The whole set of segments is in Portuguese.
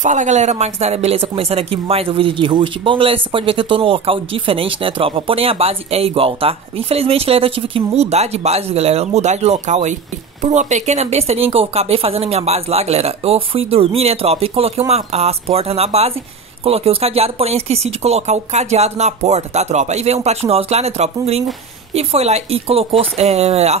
Fala galera, Max da área, beleza? Começando aqui mais um vídeo de Rust Bom galera, você pode ver que eu tô num local diferente, né tropa? Porém a base é igual, tá? Infelizmente galera, eu tive que mudar de base, galera Mudar de local aí Por uma pequena besteirinha que eu acabei fazendo na minha base lá, galera Eu fui dormir, né tropa? E coloquei uma, as portas na base Coloquei os cadeados, porém esqueci de colocar o cadeado na porta, tá tropa? Aí veio um platinoso lá, né tropa? Um gringo e foi lá e colocou é, a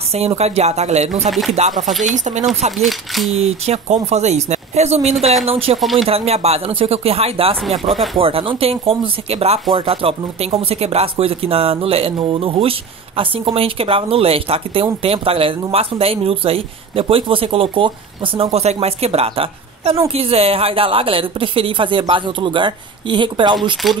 senha no cadeado, tá galera? Não sabia que dá pra fazer isso, também não sabia que tinha como fazer isso, né? Resumindo, galera, não tinha como entrar na minha base, a não ser que eu raidasse minha própria porta. Não tem como você quebrar a porta, tá, tropa? Não tem como você quebrar as coisas aqui na, no, no, no rush, assim como a gente quebrava no leste, tá? Que tem um tempo, tá, galera? No máximo 10 minutos aí. Depois que você colocou, você não consegue mais quebrar, tá? Eu não quis é, raidar lá, galera. Eu preferi fazer base em outro lugar e recuperar o luxo todo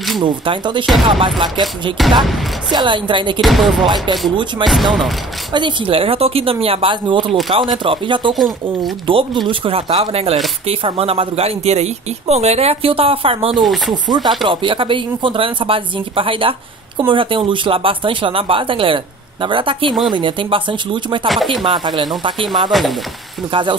de novo, tá? Então deixei aquela base lá quieta do jeito que tá. Se ela entrar ainda aqui, depois eu vou lá e pego o loot, mas não, não. Mas enfim, galera, eu já tô aqui na minha base no outro local, né, tropa? E já tô com o dobro do luxo que eu já tava, né, galera? Fiquei farmando a madrugada inteira aí. E, bom, galera, aqui eu tava farmando o sulfur, tá, tropa? E acabei encontrando essa basezinha aqui pra raidar. Como eu já tenho loot lá bastante lá na base, né, galera? Na verdade tá queimando ainda, tem bastante loot, mas tá pra queimar, tá, galera? Não tá queimado ainda. Que no caso é o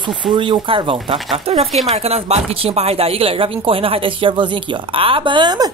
sulfur e o carvão, tá? tá? Então eu já fiquei marcando as bases que tinha pra raidar aí, galera. Já vim correndo a raidar esse jarvãozinho aqui, ó. Ah, bamba!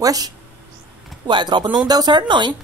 Ué? Ué, tropa, não deu certo não, hein?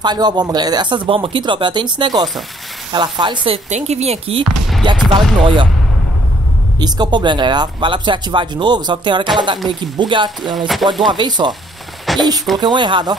Falhou a bomba, galera. Essas bombas aqui, tropa, ela tem esse negócio, ó. Ela falha, você tem que vir aqui e ativá-la de novo, ó. Isso que é o problema, galera. Ela vai lá pra você ativar de novo, só que tem hora que ela dá meio que buga, ela, explode de uma vez só. Ixi, coloquei um errado, ó.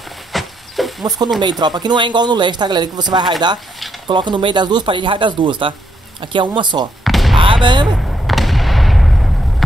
Uma ficou no meio, tropa. Aqui não é igual no leste, tá, galera? Que você vai raidar, coloca no meio das duas paredes e raida as duas, tá? Aqui é uma só. Ah, vamos.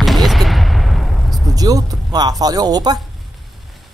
Beleza. Que... Explodiu. Ah, falhou. Opa.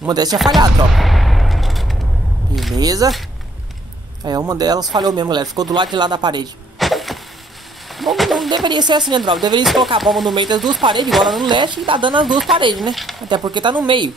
Uma dessas tinha falhado, tropa. Beleza. É, uma delas falhou mesmo, galera. Ficou do lado de lá da parede. Bom, não deveria ser assim, né, tropa? Deveria colocar a bomba no meio das duas paredes, agora no leste, e tá dando as duas paredes, né? Até porque tá no meio.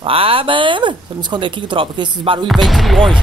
Ah, mano. Deixa eu me esconder aqui, tropa, porque esses barulhos vêm de longe.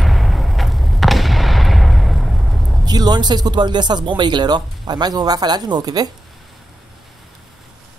De longe você escuta o barulho dessas bombas aí, galera, ó. Vai mais uma, vai falhar de novo, quer ver?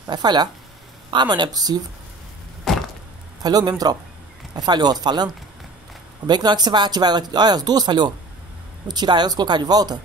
Vai falhar. Ah, mano, é possível. Falhou mesmo, tropa. Aí falhou, tô falando. Bem que na hora que você vai ativar ela aqui... Olha, as duas falhou. Vou tirar elas e colocar de volta.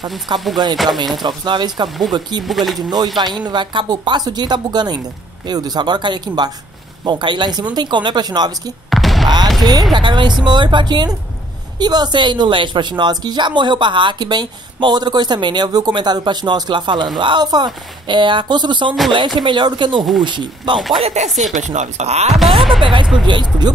Pra não ficar bugando aí também, né, tropa? Senão uma vez fica buga aqui, buga ali de novo e vai indo, vai... Acabou, passa o dia e tá bugando ainda. Meu Deus, agora cai aqui embaixo. Bom, cair lá em cima não tem como, né, Platinovski? Platino, já caiu lá em cima hoje, Platino. E você aí no leste, Platinovski, já morreu pra hack, bem? Bom, outra coisa também, né? Eu vi o comentário do Platinovski lá falando. Alfa, é, a construção no leste é melhor do que no rush. Bom, pode até ser, Platinovski. Ah, não, vai explodir. Explodiu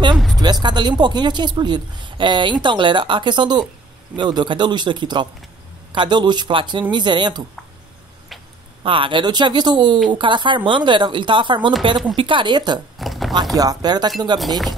mesmo. Se tivesse ficado ali um pouquinho, já tinha explodido. É, então, galera, a questão do... Meu Deus, cadê o luxo daqui, tropa? Cadê o luxo, Platino miserento? Ah, galera, eu tinha visto o, o, cara farmando, galera. Ele tava farmando pedra com picareta. Aqui, ó. A pedra tá aqui no gabinete.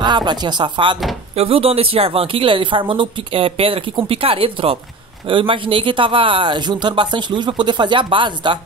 Ah, platinha safado. Eu vi o dono desse Jarvan aqui, galera. Ele farmando é, pedra aqui com picareta, tropa. Eu imaginei que ele tava juntando bastante luz pra poder fazer a base, tá?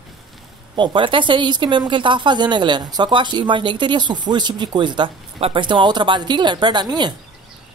Bom, pode até ser isso que mesmo que ele tava fazendo, né, galera? Só que eu acho, imaginei que teria sulfuro, esse tipo de coisa, tá? Vai, parece que tem uma outra base aqui, galera, perto da minha.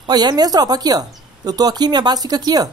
Olha, é mesmo, tropa, aqui, ó. Eu tô aqui, minha base fica aqui, ó.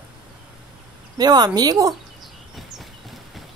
Meu amigo,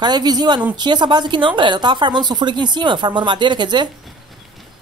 cara é vizinho, não tinha essa base aqui não, galera. Eu tava farmando sulfuro aqui em cima, farmando madeira, quer dizer?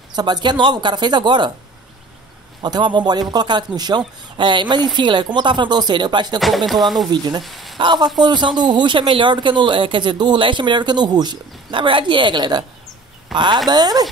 Essa base aqui é nova, o cara fez agora, ó. Ó, tem uma ali, vou colocar ela aqui no chão. É, mas enfim, galera, como eu tava falando pra você, né? O comentou lá no vídeo, né? Ah, a construção do Rush é melhor do que no... É, quer dizer, do Leste é melhor do que no Rush. Na verdade é, galera. Ah, mano.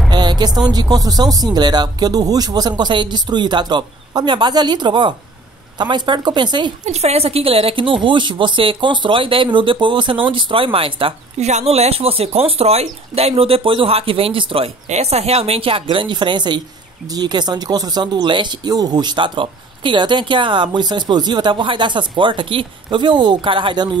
É, questão de construção sim, galera. Porque do Rush você não consegue destruir, tá, tropa? Ó, minha base é ali, tropa, ó. Tá mais perto do que eu pensei. A diferença aqui, galera, é que no Rush você constrói 10 minutos depois você não destrói mais, tá? Já no Leste você constrói, 10 minutos depois o hack vem e destrói. Essa realmente é a grande diferença aí de questão de construção do Leste e o Rush, tá, tropa? Aqui, galera, eu tenho aqui a munição explosiva, tá? Eu vou raidar essas portas aqui. Eu vi o cara raidando no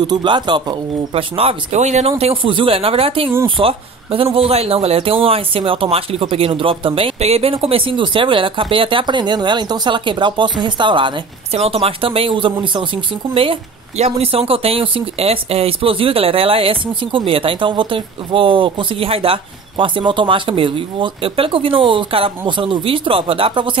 YouTube lá, tropa, o Platinovs. Eu ainda não tenho fuzil, galera. Na verdade, tem um só. Mas eu não vou usar ele não, galera. Tem uma semi-automática ali que eu peguei no drop também. Peguei bem no comecinho do server, galera. Acabei até aprendendo ela, então se ela quebrar eu posso restaurar, né? Semi-automática também usa munição 556. E a munição que eu tenho é, é explosiva, galera, ela é 556, tá? Então eu vou, ter, vou conseguir raidar com a semi-automática mesmo. E eu, pelo que eu vi no cara mostrando no vídeo, tropa, dá pra você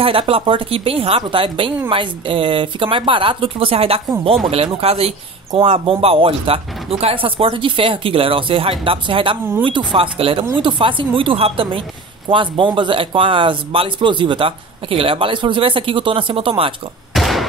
raidar pela porta aqui bem rápido, tá? É bem mais... É, fica mais barato do que você raidar com bomba, galera. No caso aí, com a bomba óleo, tá? No caso, essas portas de ferro aqui, galera, ó, você dá pra você raidar muito fácil, galera. Muito fácil e muito rápido também com as bombas, é, com as balas explosivas, tá? Aqui, galera, a bala explosiva é essa aqui que eu tô na semi-automática, ó.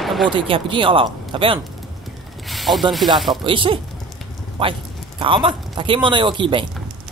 Eu voltei aqui rapidinho, ó lá, ó. Tá vendo? Olha o dano que dá, tropa. Ixi. Vai. Calma, tá queimando eu aqui, bem.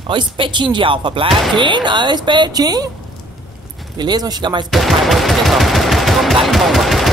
Ó o espetinho de alfa. Platin, ó o espetinho. Beleza, vamos chegar mais perto, mais aqui, então. Vamos dar em bomba.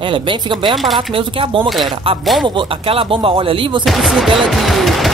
É, ela é bem, fica bem barato mesmo do que a bomba, galera. A bomba, aquela bomba óleo ali, você precisa dela de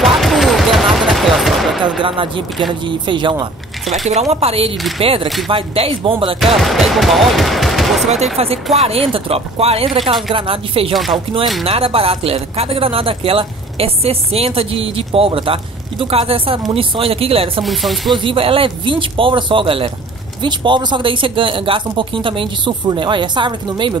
quatro granadas daquelas, aquelas granadinhas pequenas de feijão lá. Você vai quebrar uma parede de pedra que vai 10 bombas daquela, 10 bombas óleo. Você vai ter que fazer 40, tropa. 40 daquelas granadas de feijão, tá? O que não é nada barato, galera. Cada granada daquela é 60 de, de pólvora, tá? E no caso, essa munições aqui, galera, essa munição explosiva, ela é 20 pólvora só, galera. 20 pólvora, só que daí você gasta um pouquinho também de sulfur, né? Olha, essa árvore aqui no meio, meu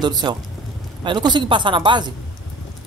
Deus do céu. Aí eu não consigo passar na base.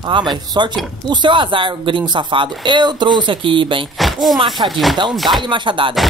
Ah, mas sorte. O seu azar, gringo safado. Eu trouxe aqui, bem, um machadinho. Então, dá-lhe machadada.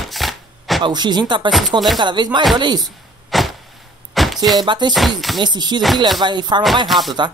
O X tá se escondendo cada vez mais, olha isso. Se bater nesse, nesse X aqui, galera, vai farmar mais rápido, tá?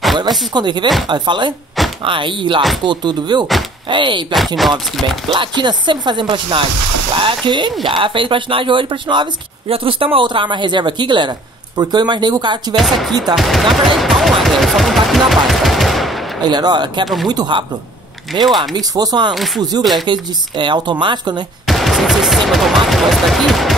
Agora vai se esconder, quer ver? Olha, fala aí. Aí, lascou tudo, viu? Ei, Platinovski, bem. Platina sempre fazendo platinagem. Platin, já fez platinagem hoje, Platinovski. Já trouxe até uma outra arma reserva aqui, galera. Porque eu imaginei que o cara tivesse aqui, tá? Na verdade, lá, galera. Só não tá aqui na base, tá? Aí, galera, ó, quebra muito rápido. Meu amigo, se fosse uma, um fuzil, galera, que é, é automático, né? Sem ser sistema automático, esse daqui.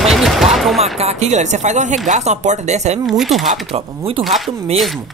Uma M4 ou uma AK aqui, galera. Você faz um arregaço numa porta dessa. É muito rápido, tropa. Muito rápido mesmo.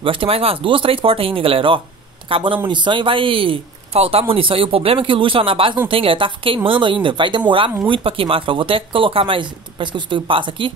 Eu acho que tem mais umas duas, três portas ainda, galera, ó. Tá acabando a munição e vai faltar munição. E o problema é que o luxo lá na base não tem, galera. Tá queimando ainda. Vai demorar muito pra queimar, tropa. Vou até colocar mais... Parece que eu tenho passo aqui.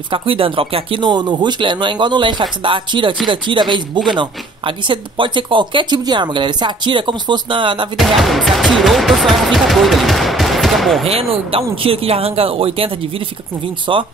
E ficar cuidando, tropa. Porque aqui no, no Rush, galera, não é igual no Leste, que você dá tira, tira, tira, vez buga, não. Aqui você pode ter qualquer tipo de arma, galera. Você atira é como se fosse na, na vida real. Você atirou, o personagem fica doido ali. Fica morrendo, dá um tiro aqui, já arranca 80 de vida e fica com 20 só.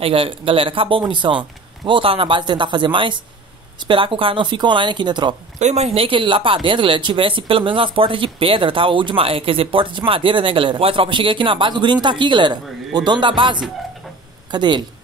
Aí, galera, acabou a munição. Vou voltar lá na base e tentar fazer mais. Esperar que o cara não fique online aqui, né, tropa? Eu imaginei que ele lá pra dentro, galera, tivesse pelo menos as portas de pedra, tá? Ou de, é, quer dizer, portas de madeira, né, galera? Olha, tropa, cheguei aqui na base, o gringo tá aqui, galera. O dono da base. Cadê ele?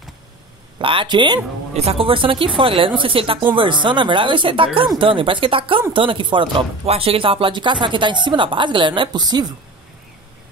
Latin? Ele tá conversando aqui fora, galera. Não sei se ele tá conversando, na verdade, ou se ele tá cantando. Parece que ele tá cantando aqui fora, tropa. Eu achei que ele tava pro lado de cá. Será que ele tá em cima da base, galera? Não é possível.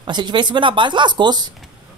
Mas se ele tiver em cima da base, lascou-se.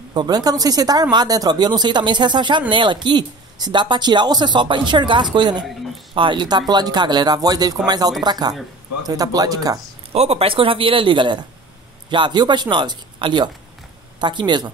O problema é que eu não sei se ele tá armado, né, tropa? E eu não sei também se essa janela aqui se dá pra tirar ou se é só pra enxergar as coisas, né? Ah, ele tá pro lado de cá, galera. A voz dele ficou mais alta pra cá. Então ele tá pro lado de cá. Opa, parece que eu já vi ele ali, galera. Já viu, Patinovski? Ali, ó. Tá aqui mesmo.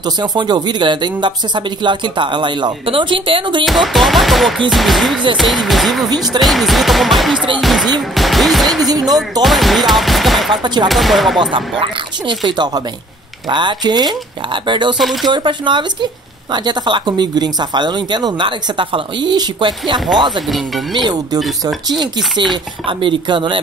Tô sem um fone de ouvido, galera. Daí não dá pra você saber de que lado que ele tá. Olha lá, ele lá, ó. Eu não te entendo, gringo. Toma, tomou 15 invisível, 16 invisível, 23 invisível, tomou mais 23 invisível, 23 invisível de novo. Toma, mira. Fica mais fácil pra tirar também, uma bosta. Platin, respeitou, bem. Platin, já perdeu o loot hoje, Patinovski. Não adianta falar comigo, gringo safado. Eu não entendo nada que você tá falando. Ixi, cuequinha rosa, gringo. Meu Deus do céu. Tinha que ser americano, né,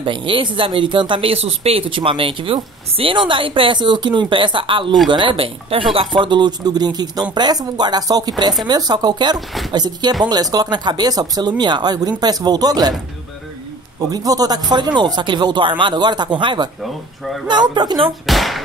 bem? Esses americanos tá meio suspeito ultimamente, viu? Se não dá empresta, o que não empresta, aluga, né, bem? Quer jogar fora do loot do gringo aqui que não presta? Vou guardar só o que presta mesmo, só o que eu quero. Mas esse aqui é bom, galera. Você coloca na cabeça, ó, pra você iluminar. Olha, o gringo parece que voltou, galera. O Gringo voltou tá aqui fora de novo. Será que ele voltou armado agora? Tá com raiva? Não, pior que não.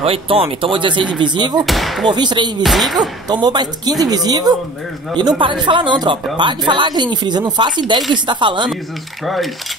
Oi, tome. Tomou 16 invisível. Tomou 23 invisível. Tomou mais 15 invisível. E não para de falar não, tropa. Para de falar, Green Freeze. Eu não faço ideia do que você tá falando. Jesus Christ.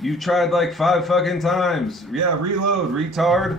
You tried like five fucking times. Yeah, reload, retard.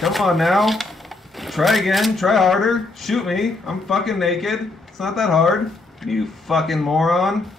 Come on now. Try again. Try harder. Shoot me. I'm fucking naked. It's not that hard. You fucking moron.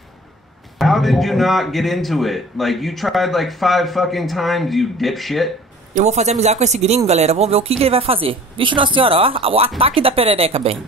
How did you not get into it? Like, you tried like five fucking times, you dipshit. Eu vou fazer amizade com esse gringo, galera. Vamos ver o que, que ele vai fazer. Vixe, nossa senhora, ó. O ataque da perereca, bem.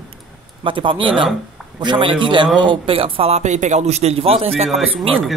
Bater palminha, não. Vou chamar ele aqui, galera. Vou pegar, falar pra ele pegar o luxo dele de volta antes que acaba sumindo.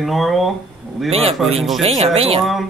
Venha, gringo, venha, venha.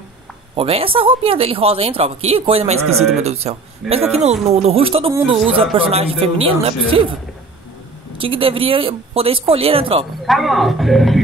Pô, vem essa roupinha dele rosa, hein, tropa? Que coisa mais esquisita, meu Deus do céu. Mas aqui no, no, no Rush todo mundo usa personagem feminino, não é possível. Tinha que deveria poder escolher, né, tropa?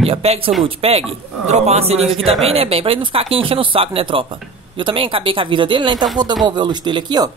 E pegue seu loot, pegue. Dropar uma seringa aqui também, né, bem? Pra ele não ficar aqui enchendo o saco, né, tropa? Eu também acabei com a vida dele, né? Então vou devolver o loot dele aqui, ó.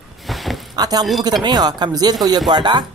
Ah, tem a luva aqui também, ó. A camiseta que eu ia guardar.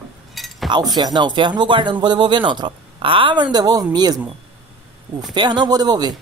Ah, o ferro. Não, o ferro não vou guardar, não vou devolver não, tropa. Ah, mas não devolvo mesmo. O ferro não vou devolver.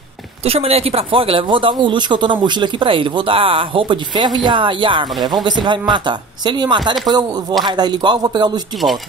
Tô chamando ele aqui pra fora, galera. Vou dar o loot que eu tô na mochila aqui pra ele. Vou dar a roupa de ferro e a, e a arma, galera. Vamos ver se ele vai me matar. Se ele me matar, depois eu vou raidar ele igual. Eu vou pegar o loot de volta.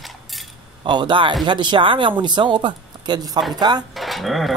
Ó, dar, já deixei a arma e a munição. Opa, aqui é de fabricar.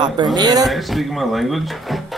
a perneira.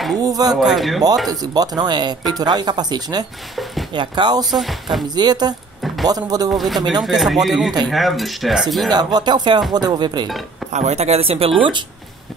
Luva, like bota, bota não, é peitoral e capacete, né? É a calça, camiseta. Bota não vou devolver também não, porque essa bota eu não tenho. Seringa, vou até o ferro vou devolver pra ele. Agora ele tá agradecendo pelo loot.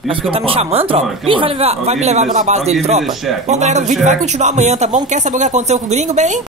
Acho que tá come me chamando, tropa? Ih, vai, levar, vai me levar pra base dele, tropa. Bom, galera, o vídeo vai continuar amanhã, tá bom? Quer saber o que aconteceu com o gringo? Bem,